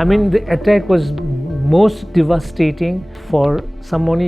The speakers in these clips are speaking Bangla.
I mean, the attack was most devastating for someone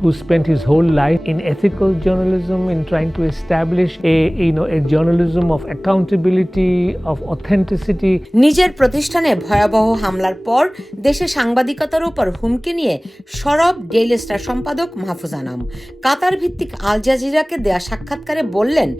who spent his whole life in ethical journalism, in trying to establish a you know a journalism of accountability, of authenticity. নিজের প্রতিষ্ঠানে ভয়াবহ হামলার পর দেশে সাংবাদিকতার উপর হুমকি নিয়ে সরব ডেইলি স্টার সম্পাদক মাহফুজ আনাম কাতার ভিত্তিক আল জাজিরাকে দেয়া সাক্ষাৎকারে বললেন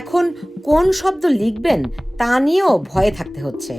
এখন কোন শব্দ লিখবেন তা নিয়েও ভয়ে থাকতে হচ্ছে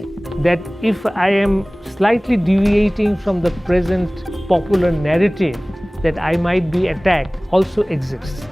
That if I am slightly deviating from the present popular narrative, that I might be attacked also exists.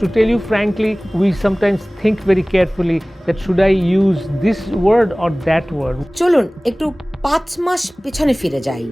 To tell you frankly, we sometimes think very carefully that should I use this word or that word. চলুন একটু পাঁচ মাস পেছনে ফিরে যাই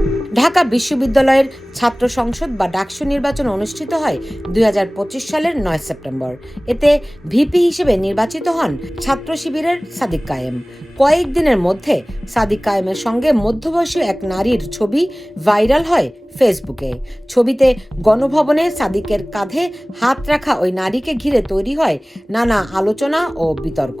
ঢাকা বিশ্ববিদ্যালয়ের ছাত্র সংসদ বা ডাকসু নির্বাচন অনুষ্ঠিত হয় দুই হাজার পঁচিশ সালের নয় সেপ্টেম্বর। এতে ভিপি হিসেবে নির্বাচিত হন ছাত্র শিবিরের সাদিক কায়েম। কয়েকদিনের মধ্যে সাদিক কায়েমের সঙ্গে মধ্যবয়সী এক নারীর ছবি ভাইরাল হয় ফেসবুকে। ছবিতে গণভবনে সাদিকের কাঁধে হাত রাখা ওই নারীকে ঘিরে তৈরি হয় নানা আলোচনা ও বিতর্ক।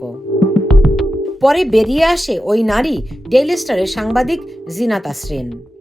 পরে বেরিয়ে আসে ওই নারী, ডেইলি স্টারের সাংবাদিক জিনা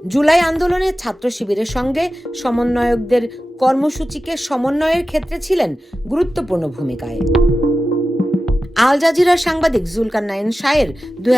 জুলাই আন্দোলনে ছাত্র শিবিরের সঙ্গে সমন্বয়কদের কর্মসূচিকে সমন্বয়ের ক্ষেত্রে ছিলেন গুরুত্বপূর্ণ ভূমিকায়। আল জাজিরার সাংবাদিক জুলকার নাইন শায়ের দুই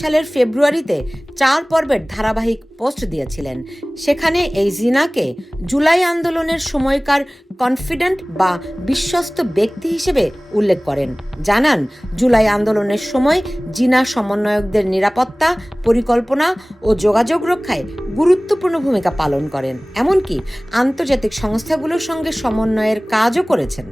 সালের ফেব্রুয়ারিতে চার পর্বের ধারাবাহিক পোস্ট দিয়েছিলেন। সেখানে এই জিনাকে জুলাই আন্দোলনের সময়কার কনফিডেন্ট বা বিশ্বস্ত ব্যক্তি হিসেবে উল্লেখ করেন। জানান, জুলাই আন্দোলনের সময় জিনা সমন্বয়কদের নিরাপত্তা, পরিকল্পনা ও যোগাযোগ রক্ষায় গুরুত্বপূর্ণ ভূমিকা পালন করেন। এমনকি আন্তর্জাতিক সংস্থাগুলোর সঙ্গে সমন্বয়ের কাজও করেছেন।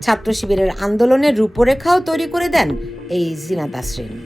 ছাত্র শিবিরের আন্দোলনের রূপরেখাও তৈরি করে দেন এই জিনা তাসরিন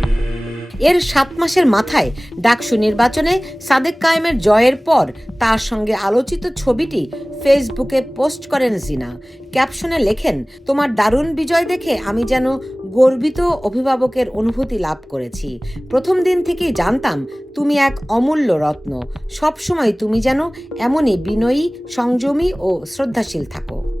এর সাত মাসের মাথায় ডাকসু নির্বাচনে সাদেক কায়েমের জয়ের পর তার সঙ্গে আলোচিত ছবিটি ফেসবুকে পোস্ট করেন জিনা। ক্যাপশনে লেখেন, তোমার দারুণ বিজয় দেখে আমি যেন গর্বিত অভিভাবকের অনুভূতি লাভ করেছি। প্রথম দিন থেকেই জানতাম তুমি এক অমূল্য রত্ন। সবসময় তুমি যেন এমনই বিনয়ী, সংযমী ও শ্রদ্ধাশীল থাকো।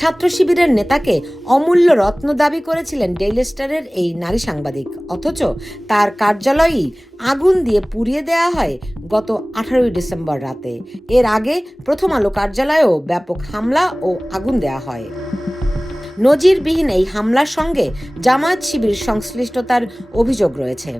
ছাত্র শিবিরের নেতাকে অমূল্য রত্ন দাবি করেছিলেন ডেইলি স্টারের এই নারী সাংবাদিক। অথচ তার কার্যালয়ই আগুন দিয়ে পুড়িয়ে দেওয়া হয় গত আঠারোই ডিসেম্বর রাতে। এর আগে প্রথম আলো কার্যালয়েও ব্যাপক হামলা ও আগুন দেওয়া হয়। নজিরবিহীন এই হামলার সঙ্গে জামায়াত শিবির সংশ্লিষ্টতার অভিযোগ রয়েছে।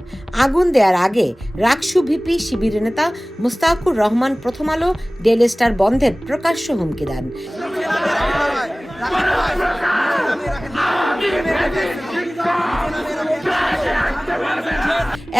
আগুন দেওয়ার আগে রাকসু ভিপি শিবির নেতা মুস্তাকুর রহমান প্রথম আলো ডেইলি স্টার বন্ধের প্রকাশ্য হুমকি দেন।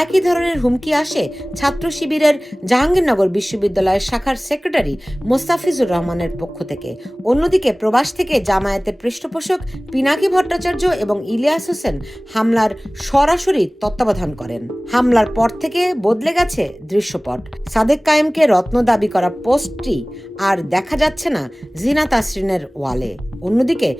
একই ধরনের হুমকি আসে ছাত্র শিবিরের জাহাঙ্গীরনগর বিশ্ববিদ্যালয়ের শাখার সেক্রেটারি মোস্তাফিজুর রহমানের পক্ষ থেকে। অন্যদিকে প্রবাস থেকে জামায়াতের পৃষ্ঠপোষক পিনাকি ভট্টাচার্য এবং ইলিয়াস হোসেন হামলার সরাসরি তত্ত্বাবধান করেন। হামলার পর থেকে বদলে গেছে দৃশ্যপট। সাদেক কায়েমকে রত্ন দাবি করা পোস্টটি আর দেখা যাচ্ছে না জিনা তাসরিনের ওয়ালে। অন্যদিকে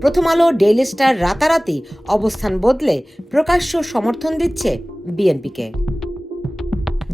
প্রথম আলো ডেইলি স্টার রাতারাতি অবস্থান বদলে প্রকাশ্য সমর্থন দিচ্ছে বিএনপিকে।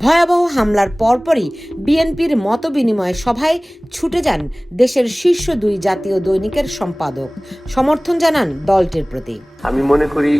ভয়াবহ হামলার পরপরই বিএনপির মত বিনিময় সভায় ছুটে যান দেশের শীর্ষ দুই জাতীয় দৈনিকের সম্পাদক। সমর্থন জানান দলটির প্রতি। আমি মনে করি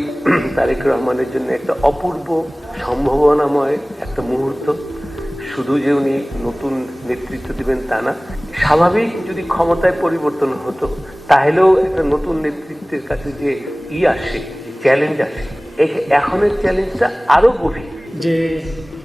তারেক রহমানের জন্য একটা অপূর্ব সম্ভাবনাময় একটা মুহূর্ত। শুধু যে উনি নতুন নেতৃত্ব দিবেন তা না, স্বাভাবিক যদি ক্ষমতায় পরিবর্তন হতো, তাহলেও একটা নতুন নেতৃত্বের কাছে যে ই আসে চ্যালেঞ্জ আসে এখনের চ্যালেঞ্জটা আরও গভীর। যে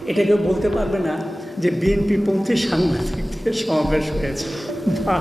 এটা কেউ বলতে পারবে না যে বিএনপি পন্থী সাংবাদিকদের সমাবেশ হয়েছে। বা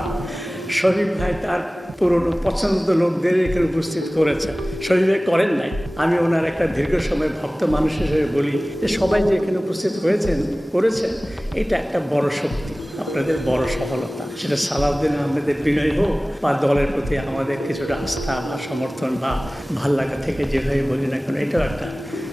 শরীফ ভাই তার পুরনো পছন্দ লোকদের এখানে উপস্থিত করেছেন শরীরে করেন নাই। আমি ওনার একটা দীর্ঘ সময় ভক্ত মানুষ হিসেবে বলি যে সবাই যে এখানে উপস্থিত হয়েছেন, করেছেন, এটা একটা বড় শক্তি, আপনাদের বড় সফলতা। সেটা সালাউদ্দিন আহমেদের বিনয় হোক বা দলের প্রতি আমাদের কিছুটা আস্থা বা সমর্থন বা ভালো লাগা থেকে যেভাবে বলি না কেন, এটাও একটা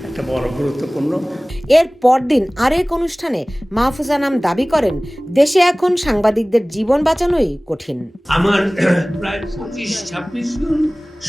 একটা বড় গুরুত্বপূর্ণ। এর পরদিন আরেক অনুষ্ঠানে মাহফুজা নাম দাবি করেন দেশে এখন সাংবাদিকদের জীবন বাঁচানোই কঠিন। আমার প্রায় পঁচিশ ছাব্বিশ জন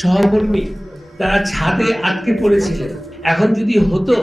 সহকর্মী তারা ছাদে আটকে পড়েছিলেন। এখন যদি হতো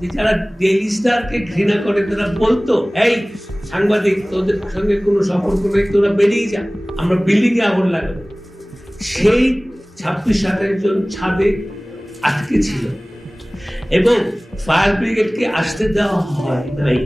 যে যারা ডেইলি স্টারকে ঘৃণা করে তারা বলতো এই সাংবাদিক তোদের সঙ্গে কোনো সম্পর্ক নেই তোরা বেরিয়ে যা আমরা বিল্ডিং এ আগুন লাগাবো। সেই ছাব্বিশ সাতাশ জন ছাদে আটকে ছিল। এবং ফায়ার ব্রিগেডকে আসতে দেওয়া হয় নাই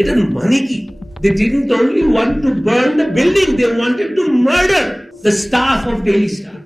এটার মানে কি they didn't only want to burn the building they wanted to murder the staff of daily star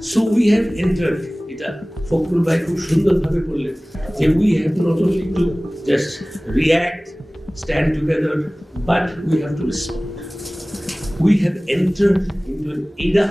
so we have entered এটা ফখরুল ভাই খুব সুন্দরভাবে বললেন যে we have not only to just react stand together but we have to respond we have entered into an era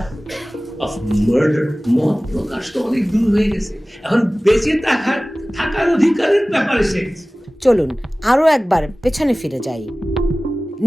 of murder মত প্রকাশ তো অনেক দূর হয়ে গেছে। এখন বেঁচে থাকার থাকার অধিকারের ব্যাপারে এসেছে চলুন আরও একবার পেছনে ফিরে যাই।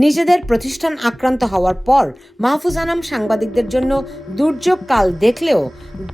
নিজেদের প্রতিষ্ঠান আক্রান্ত হওয়ার পর মাহফুজ আনাম সাংবাদিকদের জন্য দুর্যোগ কাল দেখলেও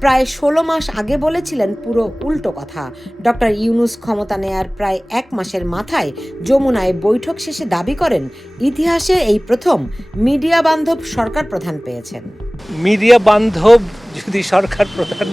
প্রায় ষোলো মাস আগে বলেছিলেন পুরো উল্টো কথা। ডক্টর ইউনুস ক্ষমতা নেয়ার প্রায় এক মাসের মাথায় যমুনায় বৈঠক শেষে দাবি করেন, ইতিহাসে এই প্রথম মিডিয়া বান্ধব সরকার প্রধান পেয়েছেন। মিডিয়া বান্ধব যদি সরকার প্রধান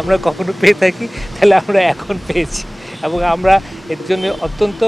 আমরা কখনো পেয়ে থাকি, তাহলে আমরা এখন পেয়েছি এবং আমরা এর জন্য অত্যন্ত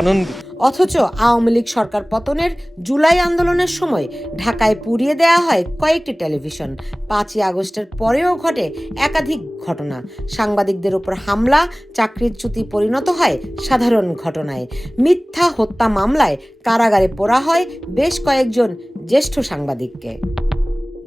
আনন্দিত। অথচ আওয়ামী লীগ সরকার পতনের জুলাই আন্দোলনের সময় ঢাকায় পুড়িয়ে দেওয়া হয় কয়েকটি টেলিভিশন। পাঁচই আগস্টের পরেও ঘটে একাধিক ঘটনা। সাংবাদিকদের উপর হামলা, চাকরির চাকরিচ্যুতি পরিণত হয় সাধারণ ঘটনায়। মিথ্যা হত্যা মামলায় কারাগারে পোড়া হয় বেশ কয়েকজন জ্যেষ্ঠ সাংবাদিককে।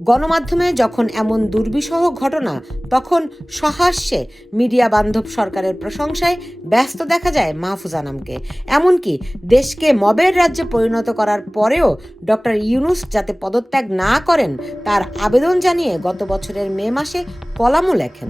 গণমাধ্যমে যখন এমন দুর্বিষহ ঘটনা, তখন সহাস্যে মিডিয়া বান্ধব সরকারের প্রশংসায় ব্যস্ত দেখা যায় মাহফুজ আনামকে। এমনকি দেশকে মবের রাজ্যে পরিণত করার পরেও ডক্টর ইউনুস যাতে পদত্যাগ না করেন, তার আবেদন জানিয়ে গত বছরের মে মাসে কলামও লেখেন।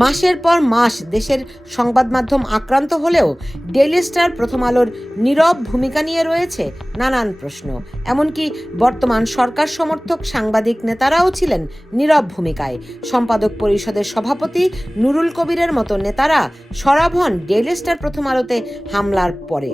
মাসের পর মাস দেশের সংবাদ মাধ্যম আক্রান্ত হলেও ডেইলি স্টার প্রথম আলোর নীরব ভূমিকা নিয়ে রয়েছে নানান প্রশ্ন। এমনকি বর্তমান সরকার সমর্থক সাংবাদিক নেতারাও ছিলেন নীরব ভূমিকায়। সম্পাদক পরিষদের সভাপতি নুরুল কবিরের মতো নেতারা সরব হন ডেইলি স্টার প্রথম আলোতে হামলার পরে।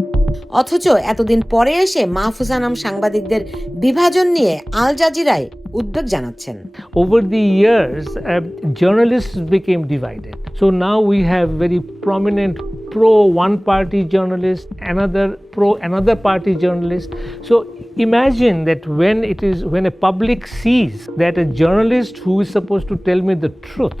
অথচ এতদিন পরে এসে মাহফুজ আনাম সাংবাদিকদের বিভাজন নিয়ে আল জাজিরায় উদ্বেগ জানাচ্ছেন over the years, uh, journalists became divided. So now we have very prominent pro one party journalist, another pro another party journalist. So imagine that when it is when a public sees that a journalist who is supposed to tell me the truth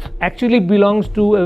actually belongs to a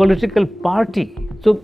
political party. So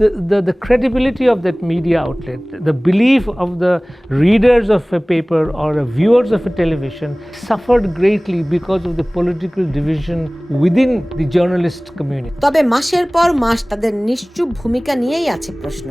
the, the, the credibility of that media outlet, the belief of the readers of a paper or the viewers of a television suffered greatly because of the political division within the journalist community. তবে মাসের পর মাস তাদের নিশ্চুপ ভূমিকা নিয়েই আছে প্রশ্ন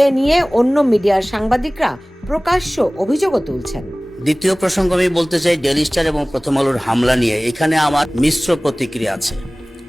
এ নিয়ে অন্য মিডিয়ার সাংবাদিকরা প্রকাশ্য অভিযোগও তুলছেন দ্বিতীয় প্রসঙ্গ আমি বলতে চাই ডেলি স্টার এবং প্রথম আলোর হামলা নিয়ে এখানে আমার মিশ্র প্রতিক্রিয়া আছে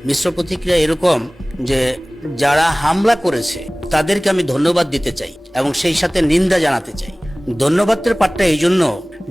মিশ্র প্রতিক্রিয়া এরকম যে যারা হামলা করেছে, তাদেরকে আমি ধন্যবাদ দিতে চাই এবং সেই সাথে নিন্দা জানাতে চাই। ধন্যবাদের পাঠটা এই জন্য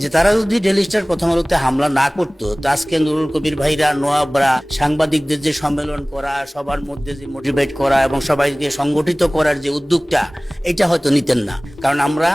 যে তারা যদি ডেলি স্টার প্রথম আলোতে হামলা না করতো, তো আজকে নুরুল কবির ভাইরা, নোয়াবরা, সাংবাদিকদের যে সম্মেলন করা, সবার মধ্যে যে মোটিভেট করা এবং সবাইকে সংগঠিত করার যে উদ্যোগটা, এটা হয়তো নিতেন না। কারণ আমরা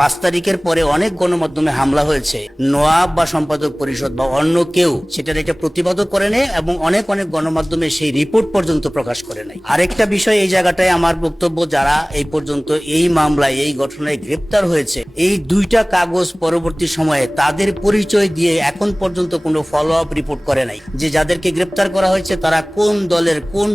পাঁচ তারিখের পরে অনেক গণমাধ্যমে হামলা হয়েছে। নোয়াব বা সম্পাদক পরিষদ বা অন্য কেউ সেটার এটা প্রতিবাদও করে নেয় এবং অনেক অনেক গণমাধ্যমে সেই রিপোর্ট পর্যন্ত প্রকাশ করে নাই আরেকটা বিষয় এই জায়গাটায় আমার বক্তব্য, যারা এই পর্যন্ত এই মামলায়, এই ঘটনায় গ্রেপ্তার হয়েছে, এই দুইটা কাগজ পরবর্তী সময়ে তাদের পরিচয় দিয়ে এখন পর্যন্ত কোনো ফলো আপ রিপোর্ট করে নাই। যে যাদেরকে গ্রেপ্তার করা হয়েছে, তারা কোন দলের, কোন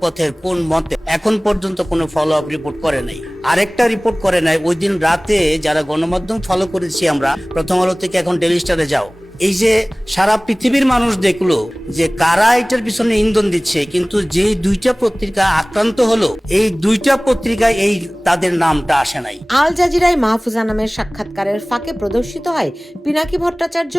পথের, কোন মতে এখন পর্যন্ত কোনো ফলো আপ রিপোর্ট করে নাই। আরেকটা রিপোর্ট করে নাই, ওই দিন রাতে যারা গণমাধ্যম ফলো করেছি আমরা। প্রথম আলো থেকে এখন ডেলি স্টারে যাও। এই যে সারা পৃথিবীর মানুষ দেখল যে কারা এটার পিছনে ইন্ধন দিচ্ছে কিন্তু যে দুইটা পত্রিকা আক্রান্ত হলো এই দুইটা পত্রিকায় এই তাদের নামটা আসে নাই। আল জাজিরায় মাহফুজা নামের সাক্ষাৎকারের ফাঁকে প্রদর্শিত হয় পিনাকি ভট্টাচার্য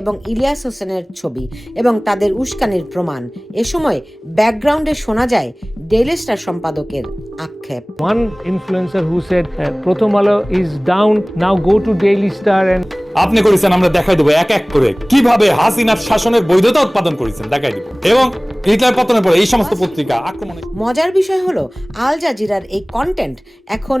এবং ইলিয়াস হোসেনের ছবি এবং তাদের উস্কানির প্রমাণ। এ সময় ব্যাকগ্রাউন্ডে শোনা যায় ডেইলি স্টার সম্পাদকের আক্ষেপ। One influencer who said, uh, Prothomala is down, now go to Daily Star and আপনি করেছেন, আমরা দেখাই দেবো এক এক করে কীভাবে হাসিনার শাসনের বৈধতা উৎপাদন করেছেন, দেখাই দিব। এবং হিটলার পতনের পরে এই সমস্ত পত্রিকা আক্রমণে মজার বিষয় হলো, আল জাজিরার এই কন্টেন্ট এখন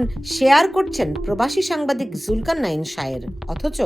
শেয়ার করছেন প্রবাসী সাংবাদিক জুলকান নাইন শায়ের। অথচ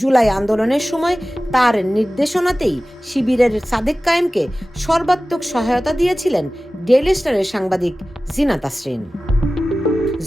জুলাই আন্দোলনের সময় তার নির্দেশনাতেই শিবিরের সাদেক কায়েমকে সর্বাত্মক সহায়তা দিয়েছিলেন ডেইলি স্টারের সাংবাদিক জিনা তাসরিন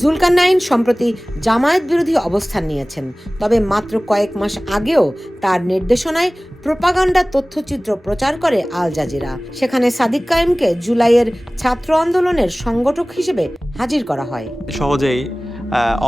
জুলকারনাইন সম্প্রতি জামায়াত বিরোধী অবস্থান নিয়েছেন। তবে মাত্র কয়েক মাস আগেও তার নির্দেশনায় প্রোপাগান্ডা তথ্যচিত্র প্রচার করে আল জাজিরা। সেখানে সাদিক কায়েমকে জুলাইয়ের ছাত্র আন্দোলনের সংগঠক হিসেবে হাজির করা হয়। সহজেই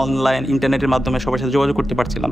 অনলাইন ইন্টারনেটের মাধ্যমে সবার সাথে যোগাযোগ করতে পারছিলাম।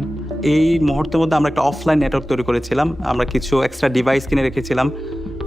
এই মুহূর্তের মধ্যে আমরা একটা অফলাইন নেটওয়ার্ক তৈরি করেছিলাম। আমরা কিছু এক্সট্রা ডিভাইস কিনে রেখেছিলাম।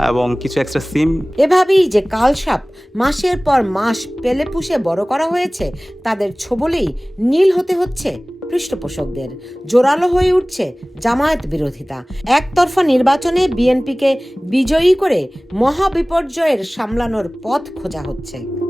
এবং কিছু এক্সট্রা সিম এভাবেই যে কালসাপ মাসের পর মাস পেলে পুষে বড় করা হয়েছে, তাদের ছোবলেই নীল হতে হচ্ছে পৃষ্ঠপোষকদের। জোরালো হয়ে উঠছে জামায়াত বিরোধিতা। একতরফা নির্বাচনে বিএনপিকে বিজয়ী করে মহাবিপর্যয়ের সামলানোর পথ খোঁজা হচ্ছে।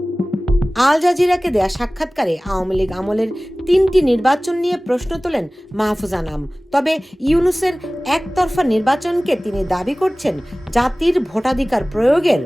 আল জাজিরাকে দেয়া সাক্ষাৎকারে আওয়ামী লীগ আমলের তিনটি নির্বাচন নিয়ে প্রশ্ন তোলেন মাহফুজ আনাম তবে ইউনুসের একতরফা নির্বাচনকে তিনি দাবি করছেন জাতির ভোটাধিকার প্রয়োগের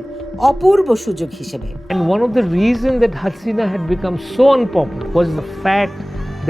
অপূর্ব সুযোগ হিসেবে And one of the reasons that Hasina had become so unpopular was the fact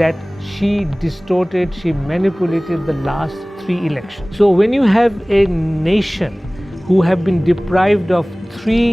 that she distorted, she manipulated the last three elections. So when you have a nation who have been deprived of three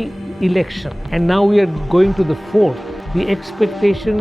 elections and now we are going to the fourth, the expectation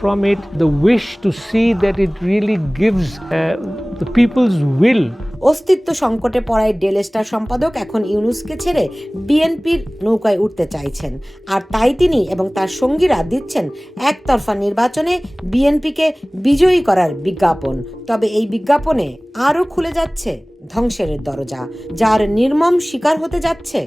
from it, the wish to see that it really gives uh, the people's will. অস্তিত্ব সংকটে পড়ায় ডেলেস্টার সম্পাদক এখন ইউনুসকে ছেড়ে বিএনপির নৌকায় উঠতে চাইছেন। আর তাই তিনি এবং তার সঙ্গীরা দিচ্ছেন একতরফা নির্বাচনে বিএনপিকে বিজয়ী করার বিজ্ঞাপন। তবে এই বিজ্ঞাপনে আরও খুলে যাচ্ছে ধ্বংসের দরজা যার নির্মম শিকার হতে যাচ্ছে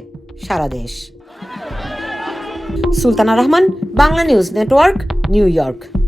সারা দেশ। Sultana Rahman Bangla News Network New York.